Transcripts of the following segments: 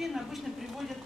графена обычно приводят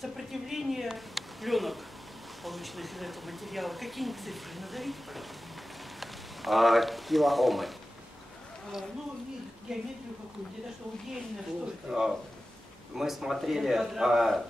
сопротивление пленок, полученных из этого материала. Какие-нибудь цифры назовите, пожалуйста. А, килоомы. А, ну, геометрию какую-нибудь, это что, удельно, что это? А, Мы смотрели, а,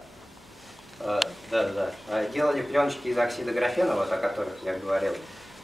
а, да, да, а, делали пленочки из оксида графена, вот о которых я говорил,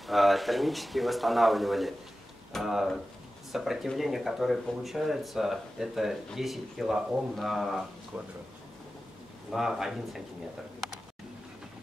А, термически восстанавливали. А, Сопротивление, которое получается, это 10 килоом на квадрат, на 1 сантиметр.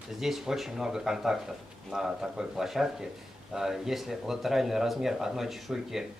Здесь очень много контактов на такой площадке. А, Если латеральный размер одной чешуйки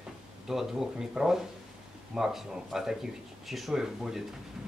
до 2 микрон максимум, а таких чешуек будет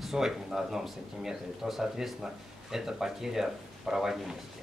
сотни на одном сантиметре, то, соответственно, это потеря проводимости.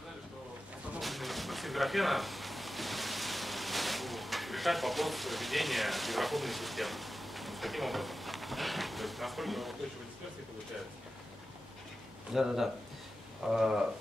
сказали, что графена решает вопрос ведения гидрофобной системы. Каким образом? То есть насколько устойчивой дисперсии получается? Да-да-да. Э,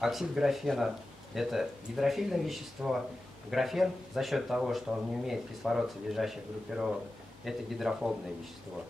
Оксид графена – это гидрофильное вещество. Графен за счет того, что он не имеет кислород содержащих группировок, это гидрофобное вещество.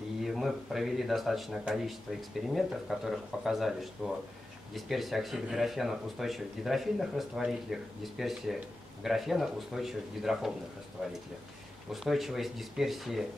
И мы провели достаточное количество экспериментов, в которых показали, что дисперсия оксида графена устойчива в гидрофильных растворителях, дисперсия графена устойчива в гидрофобных растворителях. Устойчивость дисперсии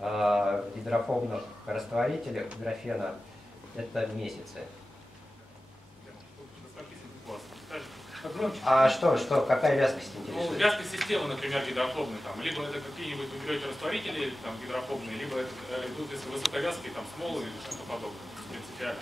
э, гидрофобных растворителях графена – это месяцы. А что, что, какая вязкость Ну, интересует? вязкость системы, например, гидрофобной, там, либо это какие-нибудь вы берете растворители там, гидрофобные, либо это э, идут если высоковязкие, там, смолы или что-то подобное, принципиально.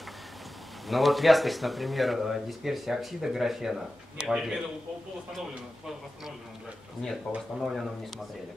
Ну вот вязкость, например, э, дисперсии оксида графена в Нет, я воде. имею в виду по, по восстановленному, по восстановленному графику. Нет, по восстановленному не смотрели.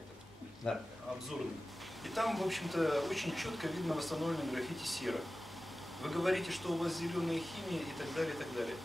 Да. обзорный. И там, в общем-то, очень четко видно восстановленный граффити сера. Вы говорите, что у вас зеленая химия и так далее, и так далее.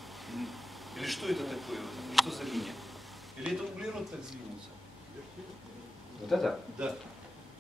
Или что это такое? Что за линия? Или это углерод так сдвинулся? Вот это? Да.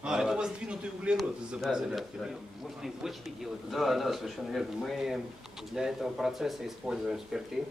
А, это у вас двинутый углерод из-за Да, да, да, да? Можно и бочки делать. Да, да, совершенно верно. Мы для этого процесса используем спирты.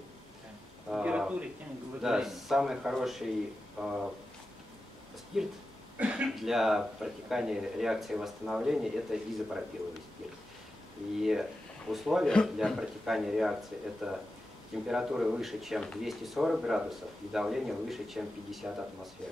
А, Да, самый хороший э, спирт для протекания реакции восстановления это изопропиловый спирт. И условия для протекания реакции это температура выше, чем 240 градусов и давление выше, чем 50 атмосфер.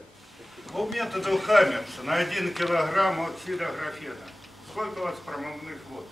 По методу Хаммерса на 1 килограмм оксида графена сколько у вас промывных вод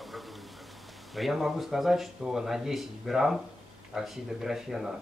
образуется? Но я могу сказать, что на 10 грамм оксида графена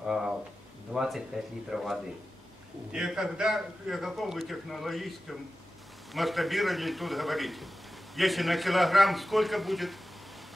э, 25 литров воды. И когда, о каком вы технологическом масштабировании тут говорите? Если на килограмм сколько будет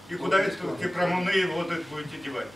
и куда эти промывные воды будете девать?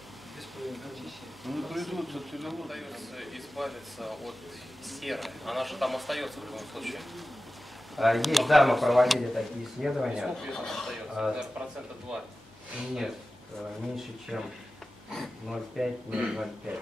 Ну, производство целлюлозы. Удается избавиться от серы. Она же там остается в любом случае. А, Есть, да, мы проводили такие исследования. Сколько там остается? Даже процента 2. Нет, э, меньше, чем 0,5-0,05.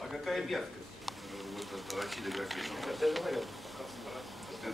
А какая вязкость э, вот этого оксида графена? Как-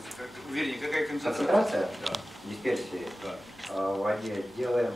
Вернее, какая концентрация? Концентрация Да, дисперсии да. э, в воде делаем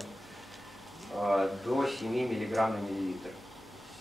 э, до 7 миллиграмм на миллилитр.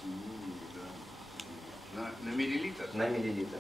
Семь миллиграмм. На, на миллилитр? На миллилитр.